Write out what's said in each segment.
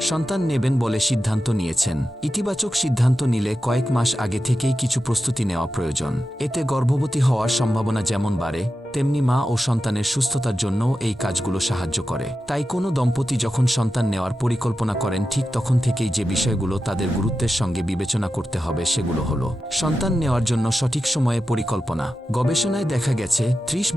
সন্তান নেবেন বলে সিদ্ধান্ত নিয়েছেন। ইতিবাচক সিদ্ধান্ত নিলে কয়েক মাস আগে থেকেই কিছু প্রস্তুতি নেওয়া প্রয়োজন। এতে গর্ভবতী হওয়ার সম্ভাবনা যেমন বাড়ে তেমনি মা ও সন্তানের সুস্থতার জন্যও এই কাজগুলো সাহায্য করে। তাই কোনো দম্পতি যখন সন্তান নেওয়ার পরিকল্পনা করেন, ঠিক তখন থেকেই যে বিষয়গুলো তাদের গুরুত্বের সঙ্গে বিবেচনা করতে হবে সেগুলো হলো, সন্তান নেওয়ার জন্য সঠিক সময়ে পরিকল্পনা। গবেষণায় দেখা গেছে, ত্রিশ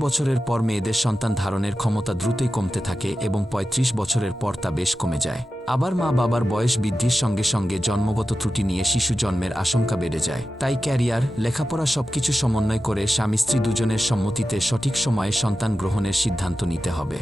বছরের পর মেয়েদের সন্তান ধারণের ক্ষমতা দ্রুতই কমতে থাকে এবং ৩৫ বছরের পর তা বেশ কমে যায়। আবার মা বাবার বয়স বৃদ্ধির সঙ্গে সঙ্গে জন্মগত ত্রুটি নিয়ে শিশু জন্মের আশঙ্কা বেড়ে যায়। তাই ক্যারিয়ার, লেখাপড়া সবকিছু সমন্বয় করে স্বামী স্ত্রী দুজনের সম্মতিতে সঠিক সময়ে সন্তান গ্রহণের সিদ্ধান্ত নিতে হবে।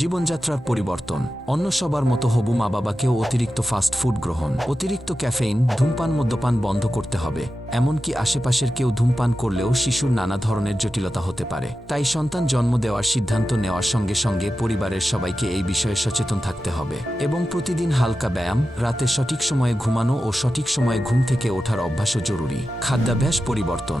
জীবনযাত্রার পরিবর্তন। অন্য সবার মতো হবু মা বাবাকেও অতিরিক্ত ফাস্ট ফুড গ্রহণ। অতিরিক্ত ক্যাফেইন, ধূমপান, মদ্যপান বন্ধ করতে হবে। এমনকি আশেপাশের কেউ ধূমপান করলেও শিশুর নানা ধরনের জটিলতা হতে পারে। তাই সন্তান জন্ম দেওয়ার সিদ্ধান্ত নেওয়ার সঙ্গে সঙ্গে পরিবারের সবাইকে এই বিষয়ে সচেতন থাকতে হবে এবং প্রতিদিন হালকা ব্যায়াম, রাতে সঠিক সময়ে ঘুমানো ও সঠিক সময়ে ঘুম থেকে ওঠার অভ্যাসও জরুরি। খাদ্যাভ্যাস পরিবর্তন।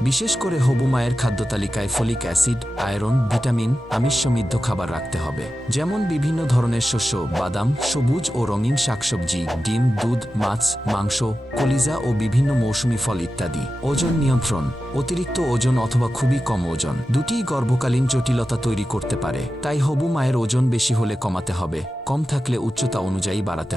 বিশেষ করে হবু মায়ের খাদ্য তালিকায় ফলিক অ্যাসিড, আয়রন, ভিটামিন, আমিষ সমৃদ্ধ খাবার রাখতে হবে যেমন বিভিন্ন ধরনের শস্য, বাদাম, সবুজ ও রঙিন শাকসবজি, ডিম, দুধ, মাছ, মাংস, কলিজা ও বিভিন্ন মৌসুমি ফল ইত্যাদি। ওজন নিয়ন্ত্রণ, অতিরিক্ত ওজন অথবা খুবই কম ওজন, দুটিই গর্ভকালীন জটিলতা তৈরি করতে পারে। তাই হবু মায়ের ওজন বেশি হলে কমাতে হবে, কম থাকলে উচ্চতা অনুযায়ী বাড়াতে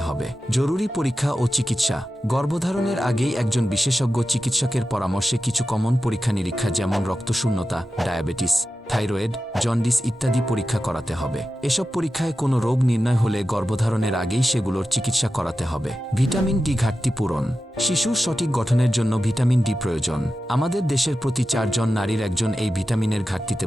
হবে। জরুরি পরীক্ষা ও চিকিৎসা। গর্ভধারণের আগেই একজন বিশেষজ্ঞ চিকিৎসকের পরামর্শে কিছু কমন পরীক্ষা নিরীক্ষা যেমন রক্তশূন্যতা, ডায়াবেটিস থাইরয়েড, জন্ডিস ইত্যাদি পরীক্ষা করাতে হবে। এসব পরীক্ষায় কোনো রোগ নির্ণয় হলে গর্ভধারণের আগেই সেগুলোর চিকিৎসা করাতে হবে। ভিটামিন ডি ঘাটতি পূরণ। শিশুর সঠিক গঠনের জন্য ভিটামিন ডি প্রয়োজন। আমাদের দেশের প্রতি চারজন নারীর একজন এই ভিটামিনের ঘাটতিতে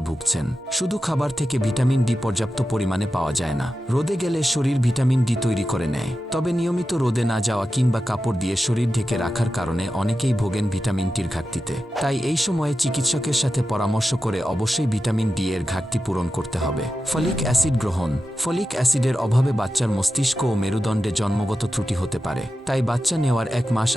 ভুগছেন। শুধু খাবার থেকে ভিটামিন ডি পর্যাপ্ত পরিমাণে পাওয়া যায় না। রোদে গেলে শরীর ভিটামিন ডি তৈরি করে নেয়। তবে নিয়মিত রোদে না যাওয়া কিংবা কাপড় দিয়ে শরীর ঢেকে রাখার কারণে অনেকেই ভোগেন ভিটামিন টির ঘাটতিতে। তাই এই সময়ে চিকিৎসকের সাথে পরামর্শ করে অবশ্যই ভিটামিন ডি এর ঘাটতি পূরণ করতে হবে। ফলিক অ্যাসিড গ্রহণ। ফলিক অ্যাসিডের অভাবে বাচ্চার মস্তিষ্ক ও মেরুদণ্ডে জন্মগত ত্রুটি হতে পারে। তাই বাচ্চা নেওয়ার এক মাস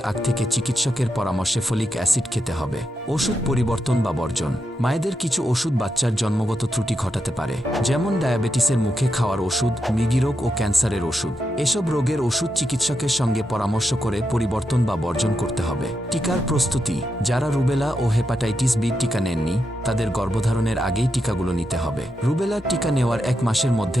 আগ থেকে চিকিৎসকের পরামর্শে ফলিক অ্যাসিড খেতে হবে। ওষুধ পরিবর্তন বা বর্জন। মায়েদের কিছু ওষুধ বাচ্চার জন্মগত ত্রুটি ঘটাতে পারে। যেমন ডায়াবেটিসের মুখে খাওয়ার ওষুধ মৃগীরোগ ও ক্যান্সারের ওষুধ। এসব রোগের ওষুধ চিকিৎসকের সঙ্গে পরামর্শ করে পরিবর্তন বা বর্জন করতে হবে। টিকার প্রস্তুতি। যারা রুবেলা ও হেপাটাইটিস বি টিকা নেননি, তাদের গর্ভধারণের আগেই টিকাগুলো নিতে হবে। রুবেলার টিকা নেওয়ার এক মাসের মধ্যে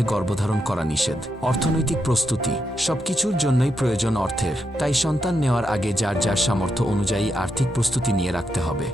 গর্ভধারণ করা নিষেধ। অর্থনৈতিক প্রস্তুতি, সবকিছুর জন্যই প্রয়োজন অর্থের। তাই সন্তান নেওয়ার আগে যার যার সামর্থ্য অনুযায়ী আর্থিক প্রস্তুতি নিয়ে রাখতে হবে।